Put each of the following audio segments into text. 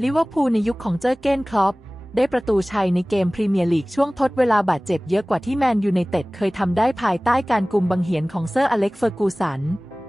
ลิเวอร์พูลในยุคของเจอร์เก้นคลอปได้ประตูชัยในเกมพรีเมียร์ลีกช่วงทดเวลาบาดเจ็บเยอะกว่าที่แมนยูไนเต็ดเคยทำได้ภายใต้การกุมบังเหียนของเซอร์อเล็กซ์เฟอร์กูสัน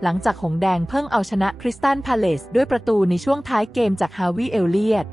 หลังจากหงแดงเพิ่งเอาชนะคริสตันพาเลสด้วยประตูในช่วงท้ายเกมจากฮาวิเอลเลียต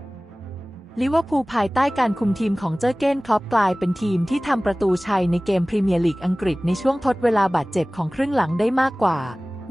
ลิเวอร์พูลภายใต้การคุมทีมของเจอร์เก้นคลอปกลายเป็นทีมที่ทำประตูชัยในเกมพรีเมียร์ลีกอังกฤษในช่วงทดเวลาบาดเจ็บของครึ่งหลังได้มากกว่า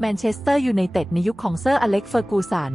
แมนเชสเตอร์ยูไนเต็ดในยุคของเซอร์อเล็กซ์เฟอร์กูสัน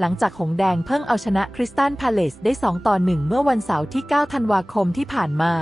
หลังจากหงแดงเพิ่งเอาชนะคริสตันพาเลสได้ 2 ต่อ 1 เมื่อวันเสาร์ที่ 9 ธันวาคมที่ผ่านมา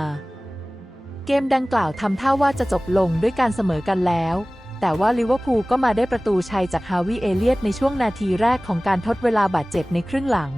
เกมดังกล่าวทำท่าว่าจะจบลงด้วยการเสมอกันแล้ว แต่ว่าลิเวอร์พูลก็มาได้ประตูชัยจากฮาวิเอเลียตในช่วงนาทีแรกของการทดเวลาบาดเจ็บในครึ่งหลัง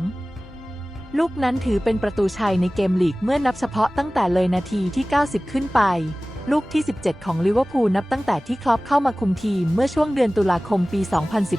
ลูกนั้นถือเป็นประตูชัยในเกมลีกเมื่อนับเฉพาะตั้งแต่เลยนาทีที่ 90 ขึ้นไป ลูกที่ 17 ของลิเวอร์พูลนับตั้งแต่ที่คลอปเข้ามาคุมทีมเมื่อช่วงเดือนตุลาคมปี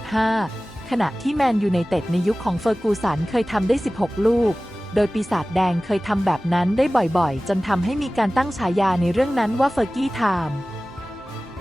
2015 ขณะที่แมนยูไนเต็ดในยุคของเฟอร์กูสันเคยทำได้ 16 ลูก โดยปีศาจแดงเคยทำแบบนั้นได้บ่อยๆ จนทำให้มีการตั้งฉายาในเรื่องนั้นว่าเฟอร์กี้ไทม์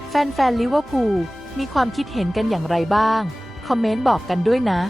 แฟนๆลิเวอร์พูลมีความคิดเห็นกันอย่างไรบ้าง คอมเมนต์บอกกันด้วยนะ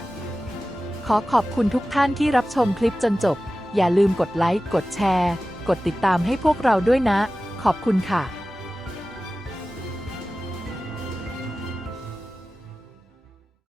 ขอขอบคุณทุกท่านที่รับชมคลิปจนจบ อย่าลืมกดไลค์ กดแชร์ กดติดตามให้พวกเราด้วยนะ ขอบคุณค่ะ